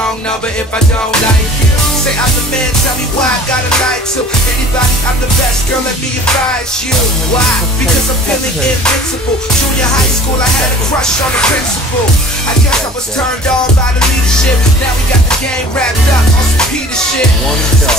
wrong number if I don't like you. Say I'm the man, tell me why I gotta lie to anybody. I'm the best, girl. Let me advise you. Why? Because I'm feeling invincible. Junior high school, I had a crush on the principal. I guess I was turned on by the leadership. Now we got the game wrapped up on some Peter shit.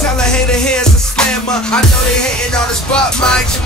Tell a hater here's a slammer. I know they hating on us, but mind you.